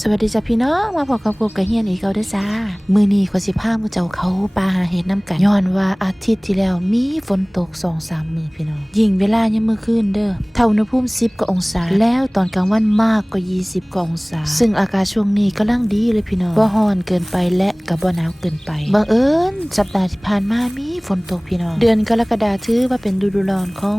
สวัสดีจ้ะพี่น้องมาพบกับกบกับเฮียนอีกแล้วเด้อจ้า มือนี้ขอสิพามูเจ้าเขาปลาหาเห็ดน้ำกันย้อนว่าอาทิตย์ที่แล้วมีฝนตกสองสามมือพี่น้องยิ่งเวลายังมือขึ้นเด้อเท่าอุณหภูมิ10กว่าองศา แล้วตอนกลางวันมากกว่า20กว่าองศา ซึ่งอากาศช่วงนี้กำลังดีเลยพี่น้องบ่ร้อนเกินไปและก็บ่หนาวเกินไปบังเอิญสัปดาห์ที่ผ่านมามีฝนตกพี่น้องเดือนกรกฎาถือว่าเป็นฤดูร้อนของ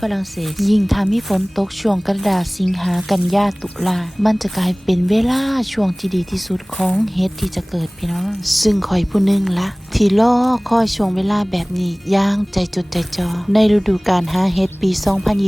ฝรั่งเศส ยิ่งถ้ามีฝนตกช่วงกรกฎาสิงหากันยาตุลามันจะกลายเป็นเวลาช่วงที่ดีที่สุดของเฮ็ดที่จะเกิดพี่น้อง ซึ่งคอยผู้นึงละที่ล่อคอยช่วงเวลาแบบนี้ย่างใจจดใจจอ ในฤดูการหาเฮ็ดปี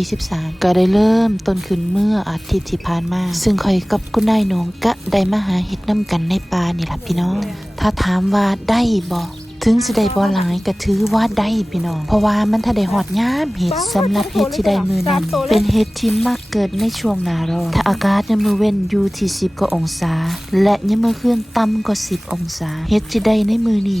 2023 ก็ได้เริ่มต้นขึ้นเมื่ออาทิตย์ที่ผ่านมา ซึ่งคอยกับคุณนายหนงกะได้มาหาเฮ็ดน้ำกันในป่านี่ล่ะพี่น้อง ถ้าถามว่าได้บ่ ถึงสิได้บ่หลายก็ถือว่าได้พี่น้อง เพราะว่ามันถ้าได้ฮอดยามเฮ็ดสำหรับเฮ็ดที่ได้มือนั้น เป็นเฮ็ดที่มักเกิดในช่วงหน้าร้อนถ้าอากาศยามมื้อเว้นอยู่ที่10กว่าองศา และยามมื้อคืนต่ำกว่า10 องศาเฮ็ดที่ได้ในมือนี้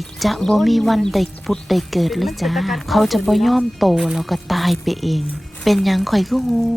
จะบ่มีวันได้พุดได้เกิดเลยจ้าเขาจะบ่ยอมโตแล้วก็ตายไปเอง เป็นหยังข่อยก็ฮู้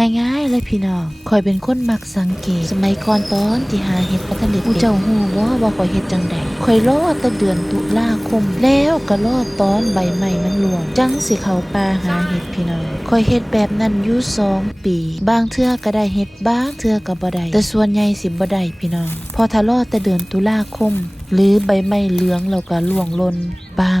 ง่ายๆเลยพี่น้องข่อยเป็นคนมักสังเกต สมัยก่อนตอนที่หาเห็ดพัทะเลผู้เจ้าฮู้ว่าว่าข่อยเฮ็ดจังใดข่อยรอแต่เดือนตุลาคม แล้วก็รอตอนใบไม้มันร่วง จังสิเข้าป่าหาเห็ดพี่น้องข่อยเฮ็ดแบบนั้นอยู่สองปี บางเทื่อก็ได้เฮ็ดบางเทื่อก็บ่ได้แต่ส่วนใหญ่สิบ่ได้พี่น้องเพอถ้ารอแต่เดือนตุลาคมหรือใบไม้เหลืองแล้วก็ร่วงหล่นบาง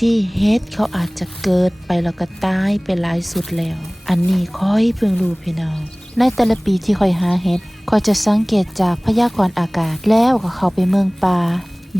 ที่เฮ็ดเขาอาจจะเกิดไปแล้วก็ตายไปหลายสุดแล้ว อันนี้ค่อยเพิ่งรู้พี่น้อง ในแต่ละปีที่ค่อยหาเห็ดค่อยจะสังเกตจากพยากรณ์อากาศแล้วก็เข้าไปเมืองป่า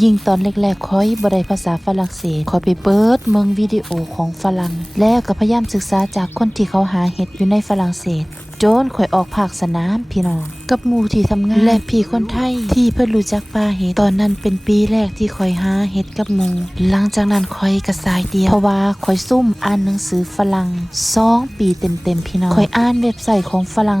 ยิ่งตอนแรกๆค่อยบ่ได้ภาษาฝรั่งเศสคอยไปเปิดเมืองวิดีโอของฝรั่ง แล้วก็พยายามศึกษาจากคนที่เขาหาเห็ดอยู่ในฝรั่งเศส จนข่อยออกภาคสนามพี่น้อง กับหมู่ที่ทำงานและพี่คนไทย ที่เพิ่นรู้จักปลาเห็ดตอนนั้นเป็นปีแรกที่ข่อยหาเห็ดกับหมู่หลังจากนั้นข่อยกระสายเดียวเพราะว่าข่อยซุ่มอ่านหนังสือฝรั่งสองปีเต็มๆพี่น้องข่อยอ่านเว็บไซต์ของฝรั่ง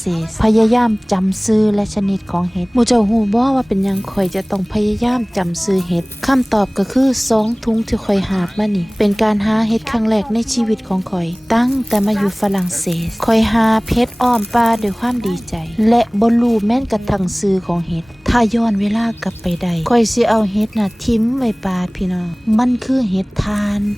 เศส พยายามจำชื่อและชนิดของเห็ดหมู่เจ้าฮู้บ่ว่าเป็นหยังข่อยจะต้องพยายามจำชื่อเห็ดคำตอบก็คือสองถุงที่ข่อยหาบมานี่ เป็นการหาเห็ดครั้งแรกในชีวิตของข่อย ตั้งแต่มาอยู่ฝรั่งเศสข่อยหาเพชรอ้อมปลาด้วยความดีใจ และบรู้แม่นกระทั่งซื้อของเห็ดถ้าย้อนเวลากลับไปได้ค่อยสิเอาเห็ดน่ะทิ้มไว้ปาพี่น้องมันคือเห็ดทาน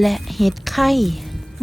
และเห็ดไข่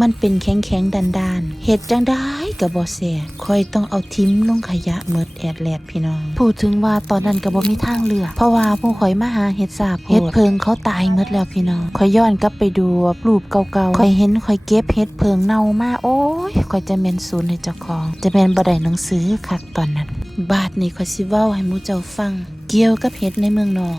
มันเป็นแข็งแข็งดันดานเห็ดจังได้กับบอแสคอยต้องเอาทิ้มลงขยะเมิดแอดแลดพี่น้อง พูดถึงว่าตอนนั้นก็บ่มีทางเลือกเพราะว่าผู้ข่อยมาหาเห็ดสาบเห็ดเพิงเขาตายเมิดแล้วพี่น้องข่อยย้อนกลับไปดูรูปเก่าๆข่อยเห็นข่อยเก็บเห็ดเพิงเน่ามาโอ้ยข่อยจะเมนศูนย์ให้เจ้าของ จะเป็นบ่ได้หนังสือคักตอนนั้น บาทนี้ข่อยสิเว้าให้มูเจ้าฟัง เกี่ยวกับเห็ดในเมืองนอก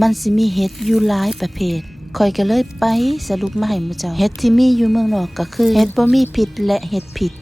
มันสิมีเห็ดอยู่หลายประเภท ข่อยก็เลยไปสรุปมาให้มูเจ้าเห็ดที่มีอยู่เมืองนอกก็คือเห็ดบ่มีพิษและเห็ดผิด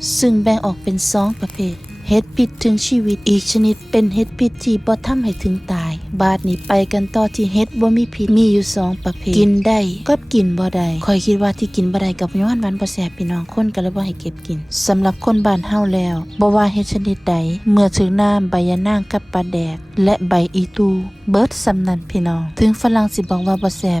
ซึ่งแบ่งออกเป็นสองประเภทเห็ดพิษถึงชีวิตอีกชนิดเป็นเห็ดพิษที่บ่ทำให้ถึงตาย บาดนี้ไปกันต่อที่เห็ดบ่มีพิษมีอยู่สองประเภทกินได้กับกินบ่ได้ข่อยคิดว่าที่กินบ่ได้กับย้อนวานบ่แซ่บพี่น้องคนก็เลยบ่ให้เก็บกินสำหรับคนบ้านเฮาแล้วบ่ว่าเห็ดชนิดใดเมื่อถึงน้ำใบยะนางกับปลาแดก และใบอีตูเบิดสำนันพี่น้อง ถึงฝรั่งสิบอกว่าบ่แซ่บ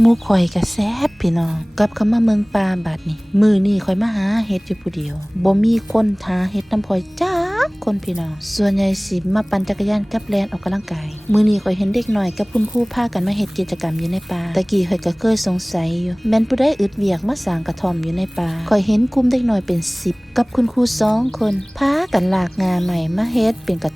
หมู่ข่อยก็แซ่บพี่น้องกับเข้ามาเมืองป่าบัดนี้มื้อนี้ข่อยมาหาเห็ดอยู่ผู้เดียวบ่มีคนหาเห็ดนำข่อยจัก คนพี่น้อง ส่วนใหญ่สิมาปั่นจักรยานกับแลนออกกำลังกาย มื้อนี้ข่อยเห็นเด็กหน้อยกับคุณครูพากันมาเฮ็ดกิจกรรมอยู่ในป่าตะกี้ข่อยก็เคยสงสัยอยู่แม่นผู้ใดอึดเวียกมาสร้างกระท่อมอยู่ในป่าข่อยเห็นกลุ่มเด็กหน้อยเป็น 10 กับคุณครูสองคนพากันลากงาใหม่มาเฮ็ดเป็นกระ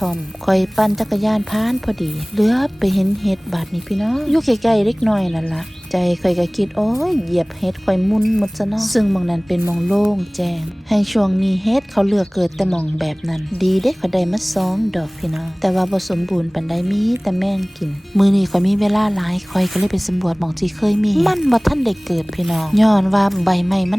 ท่อมข่อยปั่นจักรยานผ่านพอดีเหลือไปเห็นเห็ดบาดนี้พี่น้องอยู่ใกล้ๆเล็กน้อยนั่นล่ะ ใจข่อยก็คิดโอ้ยเหยียบเฮ็ดข่อยมุนหมดซะเนาะซึ่งมองนั้นเป็นมองโล่งแจ้ง ให้ช่วงนี้เฮ็ดเขาเลือกเกิดแต่มองแบบนั้น ดีเด้เขาได้มาสองดอกพี่น้องแต่ว่าบ่สมบูรณ์ปานใดมีแต่แม่งกิน มื้อนี้ข่อยมีเวลาหลายข่อยก็เลยไปสำรวจหมองที่เคยมี มันบ่ทันได้เกิดพี่น้องย้อนว่าใบไม้มั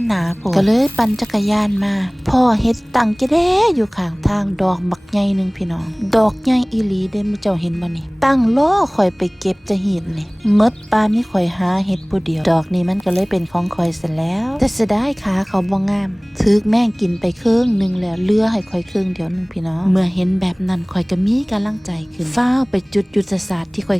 นหนาโพก็เลยปั่นจักรยานมาพ่อเฮ็ดตั้งจะแด้อยู่ข้างทางดอกบักใหญ่หนึงพี่น้อง ดอกใหญ่อีหลีเด้มื้อเจ้าเห็นบ่นี่ตั้งล้อข่อยไปเก็บจะเห็นนี่หมดปานนี้ข่อยหาเฮ็ดผู้เดียว ดอกนี้มันก็เลยเป็นของคอยซะแล้ว แต่เสียดายขาเขาบ่งามถึกแม่งกินไปครึ่งหนึงแล้วเหลือให้คอยครึ่งเดียวหนึงพี่น้อง เมื่อเห็นแบบนั้นคอยก็มีกำลังใจขึ้นฟ้าวไปจุดยุทธศาสตร์ที่คอย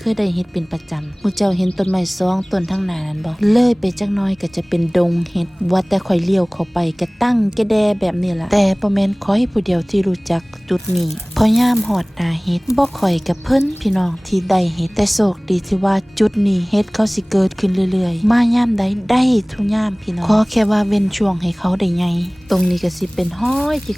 เคยได้เฮ็ดเป็นประจำหมู่เจ้าเห็นต้นไม้ซองต้นทั้งหน้านั้นบ่เลยไปจักหน้อยก็จะเป็นดงเฮ็ดว่าแต่คอยเลี้ยวเข้าไปก็ตั้งแกแดแบบนี้ล่ะแต่บ่แม่นคอยผู้เดียวที่รู้จักจุดนี้พอยามหอดหน้าเฮ็ดบ่ค่อยกับเพิ่นพี่น้องที่ได้เฮ็ดแต่โชคดีที่ว่าจุดนี้เฮ็ดเขาสิเกิดขึ้นเรื่อยๆ มายามใดได้ทุกยามพี่น้องขอแค่ว่าเว้นช่วงให้เขาได้ไง ตรงนี้ก็สิเป็นห้อยที่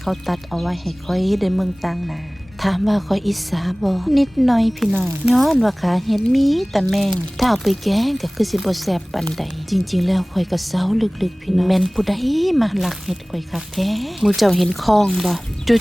เขาตัดเอาไว้ให้คอยได้เมืองต่างหน้าถามว่าคอยอิสาบ่นิดหน่อยพี่น้องย้อนว่าขาเห็ดมีแต่แมงถ้าเอาไปแกงก็คือสิบ่แซ่บปานใด จริง ๆ แล้วคอยก็เซาลึกๆ พี่น้องแม่นผู้ใดมาลักเห็ดคอยคักแท้หมู่เจ้าเห็นคลองบ่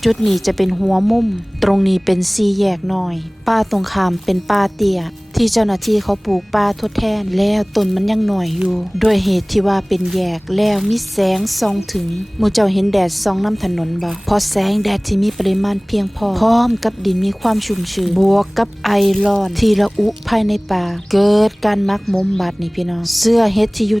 จุดๆนี้จะเป็นหัวมุม ตรงนี้เป็นสี่แยกน้อย ป้าตรงข้ามเป็นป้าเตี้ย ที่เจ้าหน้าที่เขาปลูกป่าทดแทน แล้วต้นมันยังหน่อยอยู่ ด้วยเหตุที่ว่าเป็นแยกแล้วมีแสงส่องถึงมูเจ้าเห็นแดดส่องน้ำถนนบ่พอแสงแดดที่มีปริมาณเพียงพอ พร้อมกับดินมีความชุ่มชื้นบวกกับไอร้อนที่ระอุภายในป่า เกิดการมักมมบัดนี่พี่น้อง เสื้อเฮ็ดที่อยู่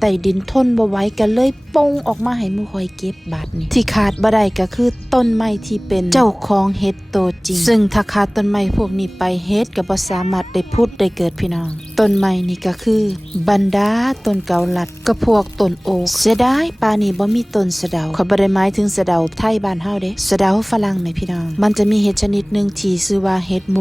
ใต้ดินทนบ่ไหวกันเลยปงออกมาให้มู่คอยเก็บบาดนี่ที่ขาดบ่ได้ก็คือต้นไม้ที่เป็นเจ้าของเฮ็ดโตจริง ซึ่งถ้าขาดต้นไม้พวกนี้ไปเฮ็ดก็บ่สามารถได้พุดได้เกิดพี่น้องต้นไม้นี่ก็คือ บรรดาต้นเกาลัดกระพวกต้นโอกเสียดายปานี่บ่มีต้นสะเดาขอบ่ได้หมายถึงสะเดาไทยบ้านเฮาเด้สะเดาฝรั่งไหมพี่น้อง มันจะมีเห็ดชนิดหนึ่งที่ชื่อว่าเห็ดโม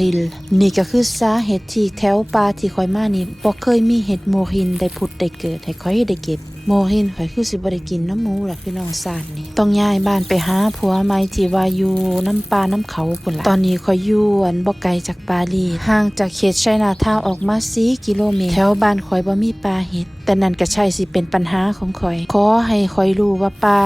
ฮิล นี่ก็คือสาเห็ดที่แถวป่าที่คอยมานี่บ่เคยมีเห็ดโมฮินได้ผุดได้เกิดให้คอยได้เก็บ โมฮินข่อยคือสิบริกินน้ำหมูล่ะพี่น้องสานนี่ต้องย้ายบ้านไปหาผัวไม่ที่ว่าอยู่น้ำปลาน้ำเขาพุ่นละตอนนี้ข่อยอยู่อันบ่ไกลจากปารีห่างจากเขตชายนาทาวออกมาสีกิโลเมตรแถวบ้านข่อยบ่มีปลาเห็ด แต่นั่นก็ใช่สิเป็นปัญหาของข่อย ขอให้ข่อยรู้ว่าปลา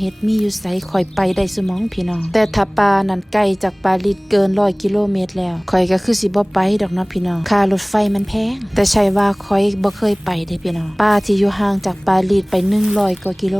เห็ดมีอยู่ไสข่อยไปได้สมองพี่น้อง แต่ถ้าปลานั้นไกลจากปารีสเกินร้อยกิโลเมตรแล้วข่อยก็คือสิบ่ไปดอกเนาะพี่น้องค่ารถไฟมันแพง แต่ใช่ว่าข่อยบ่เคยไปเด้พี่น้องปลาที่อยู่ห่างจากปารีสไป100กว่ากิโล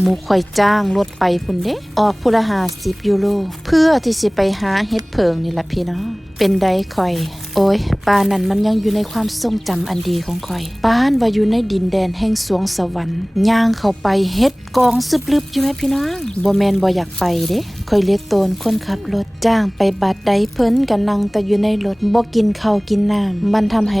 หมูข่อยจ้างรถไปพุ่นเด้ ออกพุละหาสิบยูโรเพื่อที่สิไปหาเฮ็ดเพิงนี่ละพี่น้องเป็นไดข่อย โอ้ยปานั้นมันยังอยู่ในความทรงจำอันดีของข่อยปานว่าอยู่ในดินแดนแห่งสวงสวรรค์ย่างเข้าไปเฮ็ดกองซึบลึบอยู่ไหมพี่น้องบ่แมนบ่อยากไปเด้ข่อยเรียกโตนคนขับรถจ้างไปบัดใดเพิ่นก็นั่งแต่อยู่ในรถบ่กินข้าวกินน้ำมันทำให้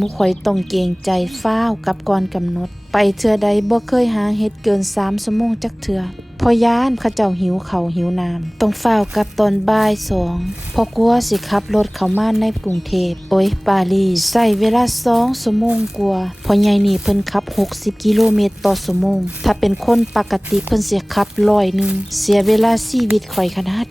มุข่อยต้องเกรงใจฟ้าวกับก่อนกำหนด ไปเทื่อใดบ่เคยหาเฮ็ดเกิน3ชั่วโมงจักเทื่อ พอยานเขาเจ้าหิวเขาหิวน้ำต้องเฝ้ากับตอนบ่ายสองพอกลัวสิขับรถเข้ามาในกรุงเทพโอ้ยปารีสใส่เวลา2ชั่วโมงกว่าพอใหญ่นี่เพิ่นขับ 60 กิโลเมตรต่อชั่วโมงถ้าเป็นคนปกติเพิ่นเสียขับร้อยหนึ่งเสียเวลาชีวิตข่อยขนาด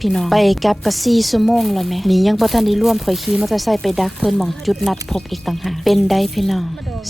พี่น้องไปกับก็4ชั่วโมงแล้วแหม่นี่ยังบ่ทันได้ร่วมข่อยขี่มอเตอร์ไซค์ไปดักเพิ่นหม่องจุดนัดพบอีกต่างหากเป็นได้พี่น้อง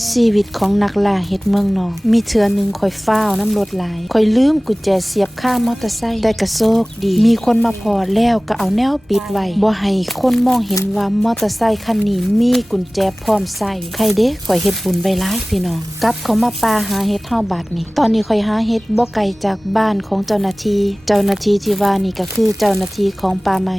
ชีวิตของนักล่าเฮ็ดเมืองนอกมีเทื่อหนึงข่อยฟ้าวน้ำรถหลายข่อยลืมกุญแจเสียบข้ามอเตอร์ไซค์แต่ก็โชคดี มีคนมาพอแล้วก็เอาแนวปิดไว้บ่ให้คนมองเห็นว่ามอเตอร์ไซค์คันนี้มีกุญแจพร้อมใส่ใครเด้ข่อยเฮ็ดบุญไว้หลายพี่น้องกลับเขามาป่าหาเฮ็ดเฮาบาดนี้ตอนนี้ข่อยหาเฮ็ดบ่ไกลจากบ้านของเจ้าหน้าที่เจ้าหน้าที่ที่ว่านี่ก็คือเจ้าหน้าที่ของป่าไม้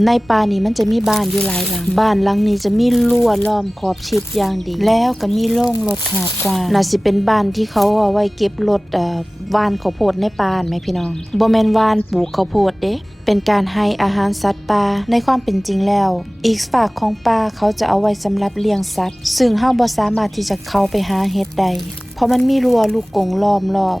ในป่านี้มันจะมีบ้านอยู่หลายหลัง บ้านหลังนี้จะมีรั้วล้อมขอบชิดอย่างดี แล้วก็มีโล่งรถหาดกว้างน่าสิเป็นบ้านที่เขาเอาไว้เก็บรถเอ่อวานข้าวโพดในป่าไหมพี่น้องบ่แมนวานปลูกข้าวโพดเด้เป็นการให้อาหารสัตว์ป่าในความเป็นจริงแล้ว อีกฝากของป่าเขาจะเอาไว้สำหรับเลี้ยงสัตว์ ซึ่งเฮาบ่สามารถที่จะเข้าไปหาเฮ็ดได้เพราะมันมีรั้วลูกกงล้อมรอบ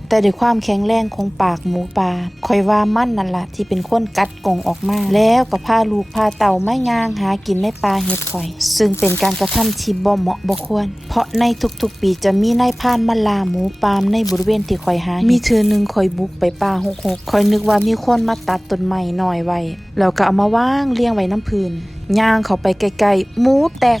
แต่ด้วยความแข็งแรงของปากหมูป่าคอยว่ามันนั่นละที่เป็นคนกัดกงออกมา แล้วก็พาลูกพาเต่าไม่ย่างหากินในป่าเห็ดข่อย ซึ่งเป็นการกระทำที่บ่เหมาะบ่ควร เพราะในทุกๆปีจะมีนายพานมาลาหมูปามในบริเวณที่ข่อยหา มีเทือหนึ่งข่อยบุกไปป่าหกหกข่อยนึกว่ามีคนมาตัดต้นไม้หน้อยไว้แล้วก็เอามาวางเลี้ยงไว้น้ำพื้น ย่างเข้าไปไกลๆหมูแตก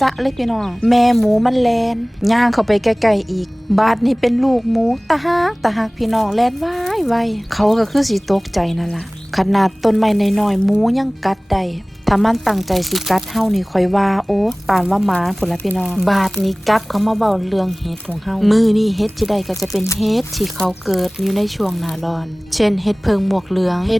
สะเลยพี่น้อง แม่หมูมันแลนย่างเข้าไปไกลๆอีก บาดนี่เป็นลูกหมูตาฮักตาฮักพี่น้องแลนว้ายไวเขาก็คือสีตกใจนั่นล่ะขนาดต้นไม้น้อยๆหมูยังกัดได้ ถ้ามันตั้งใจสิกัดเฮานี่คอยว่าโอ้ปานว่าหมาพุ่นละพี่น้อง บาดนี้กลับเขามาเบาเรื่องเห็ดของเฮามือนี่เห็ดที่ใดก็จะเป็นเห็ดที่เขาเกิดอยู่ในช่วงหน้าร้อน เช่นเห็ดเพิงหมวกเหลืองเห็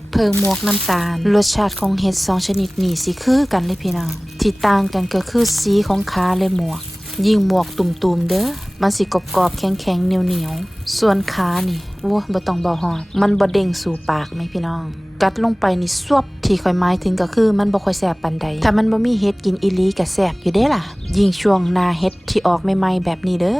ดเพิงหมวกน้ำตาล รสชาติของเห็ดสองชนิดนี้สิคือกันเลยพี่น้อง ที่ต่างกันก็คือสีของขาและหมวก ยิงหมวกตุ่มๆเด้อมันสิกรอบๆแข็งๆเหนียวๆส่วนขานี่โว้บ่ต้องบ่ฮอด มันบ่เด้งสู่ปากไหมพี่น้อง กัดลงไปนี่ซวบ ที่ค่อยหมายถึงก็คือมันบ่ค่อยแซ่บปานใดถ้ามันบ่มีเฮ็ดกินอีหลีก็แซ่บอยู่เด้ล่ะ ยิ่งช่วงหน้าเฮ็ดที่ออกใหม่ๆแบบนี้เด้อ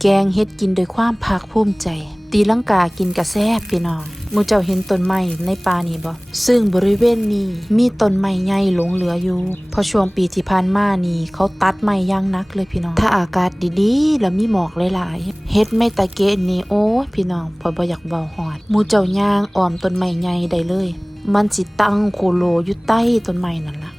แกงเฮ็ดกินด้วยความภาคภูมิใจ ตีลังกากินกระแซบพี่น้องมูเจ้าเห็นต้นไม้ในป่านี่บ่ซึ่งบริเวณนี้มีต้นไม้ใหญ่หลงเหลืออยู่ พอช่วงปีที่ผ่านมานี่เขาตัดไม้ย่างนักเลยพี่น้อง ถ้าอากาศดีๆ แล้วมีหมอกหลายๆ เฮ็ดไม่ตะเกะนี่โอ้พี่น้องพอบ่อยากเบาหอดมูเจ้าย่างอ้อมต้นไม้ใหญ่ได้เลย มันสิตั้งโคโลอยู่ใต้ต้นไม้นั่นล่ะ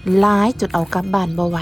หลายจนเอากลับบ้านบ่ไหว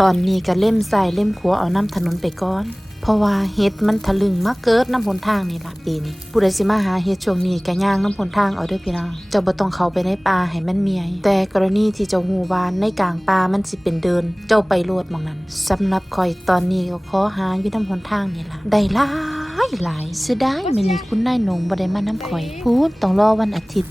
ตอนนี้ก็เล่มใส่เล่มขัวเอาน้ำถนนไปก่อน เพราะว่าเฮ็ดมันทะลึงมาเกิดน้ำหนทางนี่ล่ะปีนี้ผู้ใดสิมาหาเฮ็ดช่วงนี้ก็ย่างน้ำหนทางเอาด้อพี่น้องเจ้าบ่ต้องเข้าไปในป่าให้มันเมียยแต่กรณีที่เจ้าฮู้ว่าในกลางป่ามันสิเป็นเดิน เจ้าไปโลดมองนั้นสำหรับข่อยตอนนี้ก็ขอหาอยู่น้ำหนทางนี่ล่ะได้ลา ยหลายเสียดายมื้อนี้คุณนายนงบ่ได้มาน้ำข่อยพูดต้องรอวันอาทิตย์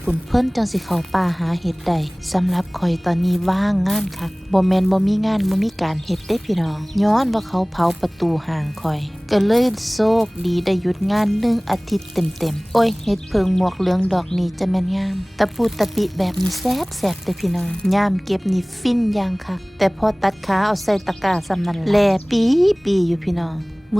ปุ่นเพิ่นจังสิเข้าป่าหาเฮ็ดได้สำหรับข่อยตอนนี้ว่างงานคักบ่แมนบ่มีงานบ่มีการเฮ็ดเด้พี่น้อง ย้อนว่าเขาเผาประตูห่างข่อยก็เลยโชคดีได้หยุดงานหนึ่งอาทิตย์เต็มๆ โอ้ยเฮ็ดเพิงหมวกเหลืองดอกนี้จะแม่นงาม ตะปูตะปิแบบนี้แซ่บแซ่บแต่พี่น้องยามเก็บนี่ฟินอย่างคักแต่พอตัดขาเอาใส่ตะกร้าสำนันแลปีปีอยู่พี่น้อง มู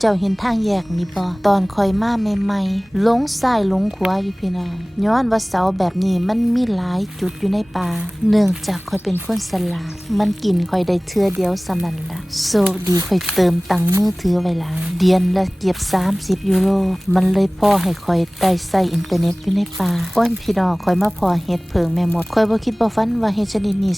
เจ้าเห็นทางแยกนี่บ่ตอนคอยมาใหม่ๆหลงซ้ายหลงขวาอยู่พี่น้องย้อนว่าเสาแบบนี้มันมีหลายจุดอยู่ในป่าเนื่องจากคอยเป็นคนสลาดมันกินคอยได้เทื่อเดียวสำนันละโชคดีคอยเติมตังมือถือไว้หลายเดือนละเก็บ 30 ยูโรมันเลยพ่อให้คอยได้ใส่อินเทอร์เน็ตอยู่ในป่าโอ้ยพี่น้องคอยมาพอเฮ็ดเพิงแม่หมดคอยบ่คิดบ่ฝันว่าเฮ็ดชนิดนี้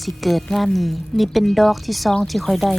สิเกิดงามนี้นี่เป็นดอกที่สองที่คอยได้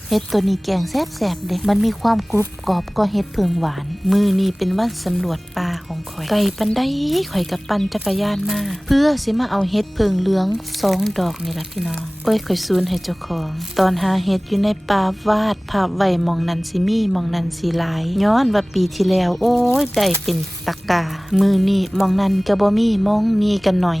เห็ดตัวนี้แกงแซ่บๆเด็มันมีความกรุบกรอบก็เห็ดเพิงหวาน มือนี้เป็นวันสำรวจป่าของข่อย ไก่ปันได้ข่อยกับปันจักรยานมา เพื่อสิมาเอาเห็ดเพิงเหลืองสองดอกนี่ละพี่น้องโอ้ยข่อยซูนให้เจ้าของ ตอนหาเห็ดอยู่ในป่าวาดภาพไว้มองนันสิมีมองนันสิลาย ย้อนว่าปีที่แล้ว โอ้ยได้เป็นตะกา มือนี้มองนันก็บ่มีหมองนี้กันหน่อย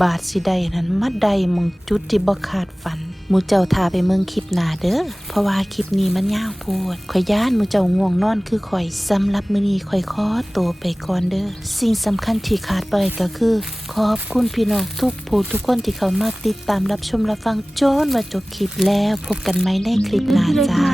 บาทสิได้นั้นมัดได้มองจุดที่บ่คาดฝัน มูเจ้าทาไปเมืองคลิปหนาเด้อ เพราะว่าคลิปนี้มันยาวโพดข่อยย่านหมูเจ้าง่วงนอนคือข่อยสำหรับมื้อนี้ข่อยขอตัวไปก่อนเด้อ สิ่งสำคัญที่ขาดไปก็คือ ขอบคุณพี่น้องทุกผู้ทุกคนที่เข้ามาติดตามรับชมรับฟังจนว่าจบคลิปแล้วพบกันไหมในคลิปหน้าจ้า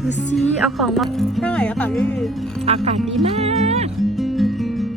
ดูสิเอาของมาเท่าไหร่อะป่ะพี่อากาศดีมาก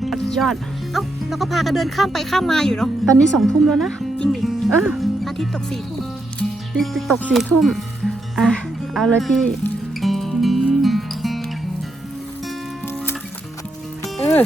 สุดยอด เอ้าเราก็พากันเดินข้ามไปข้ามมาอยู่เนาะ ตอนนี้สองทุ่มแล้วนะ จริงดิเออ อาทิตย์ตกสี่ทุ่มนี่จะตกสี่ทุ่ม อะ เอาเลยพี่เออ